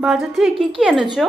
বাজার থেকে কি কি এনেছো?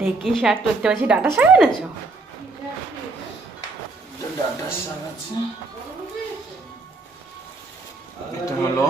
ঢেকি শাক তো দেখতে পাচ্ছি ডাটা শাক এনেছো? ডাটা শাক আছে। এটা হলো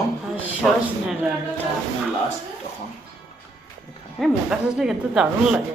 মোটা খেতে দারুণ লাগে।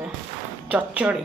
চচ্চড়ি।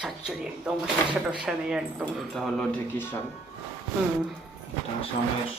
চচ্চড়ি একদম শসা টসা দিয়ে একদম। এটা হলো ঢেকি শাক। হুম। এটা আসামের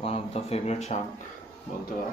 ওয়ান অফ দ্য ফেভারিট বলতে পারো।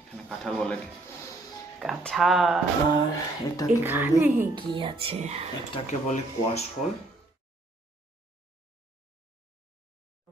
এখানে কাঁঠাল বলে কাঁঠাল। আর এটাকে এখানে কি আছে? এটাকে বলে কোয়াশ ফল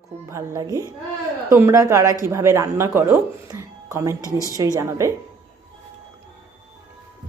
খুব ভালো লাগে। তোমরা কারা কীভাবে রান্না করো কমেন্টে নিশ্চয়ই জানাবে।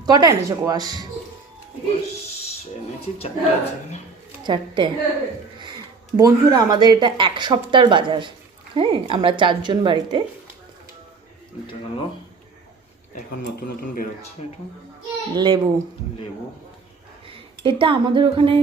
কটা এনেছো কোয়াশ? চারটে বন্ধুরা আমাদের এটা এক সপ্তাহের বাজার। হ্যাঁ আমরা চারজন বাড়িতে। এখন নতুন নতুন বেরোচ্ছে এটা। লেবু। লেবু। এটা আমাদের ওখানে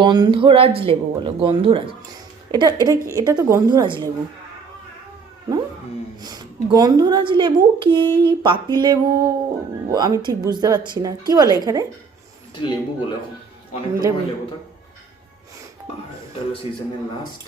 গন্ধরাজ লেবু বলো গন্ধরাজ। এটা এটা কি এটা তো গন্ধরাজ লেবু। গন্ধরাজ লেবু কি পাতি লেবু? আমি ঠিক বুঝতে পারছি না। কি বলে এখানে? লেবু বলে অনেক লেবু। সিজনের লাস্ট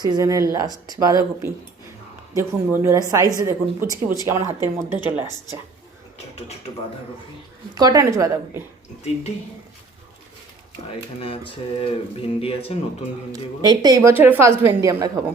সিজনের লাস্ট বাঁধাকপি। দেখুন বন্ধুরা সাইজে দেখুন পুচকি পুচকি আমার হাতের মধ্যে চলে আসছে। ছোট ছোট বাঁধাকপি। কটা এনেছো বাঁধাকপি? তিনটি। আর এখানে আছে ভিন্ডি আছে নতুন ভিন্ডিগুলো। এই তো এই বছরের ফার্স্ট ভেন্ডি আমরা খাব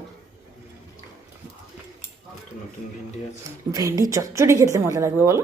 নতুন নতুন ভিন্ডি চচ্চড়ি খেতে মজা লাগবে বলো?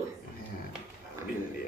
ভিন্ডি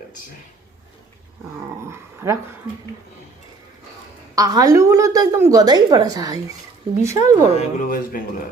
আলুগুলো তো একদম গদাই পাড়া সাইজ বিশাল বড়। ওয়েস্ট বেঙ্গলের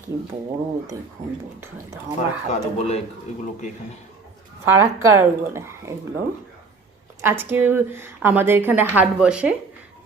কি বড় দেখুন বন্ধুরা আমার হাত। বলে এগুলোকে এখানে। ফারাক্কা বলে এগুলো। আজকে আমাদের এখানে হাট বসে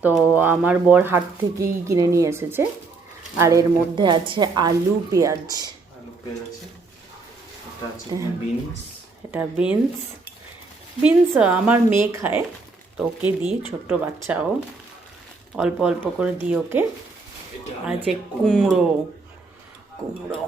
তো আমার বর হাট থেকেই কিনে নিয়ে এসেছে। আর এর মধ্যে আছে আলু পেঁয়াজ। এটা আছে বিনস। এটা বিনস। বিনস আমার মেয়ে খায় তো ওকে দিই ছোট্ট বাচ্চাও। অল্প অল্প করে দিই ওকে। আর যে কুমড়ো। কুমড়ো।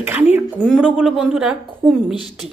এখানের কুমড়োগুলো বন্ধুরা খুব মিষ্টি।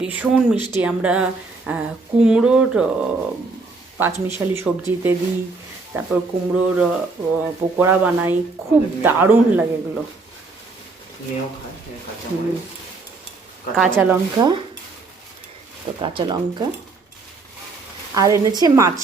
ভীষণ মিষ্টি। আমরা কুমড়োর পাঁচমিশালি সবজিতে দিই তারপর কুমড়োর পকোড়া বানাই। খুব দারুণ লাগে এগুলো। মেয়েও খায় মেয়ে কাঁচা লঙ্কা। তো কাঁচা লঙ্কা। আর এনেছে মাছ।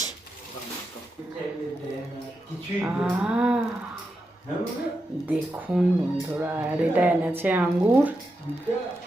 দেখুন বন্ধুরা আর এটা এনেছে আঙ্গুর।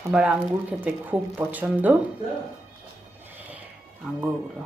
আমার আঙ্গুর খেতে খুব পছন্দ। আঙ্গুরগুলো।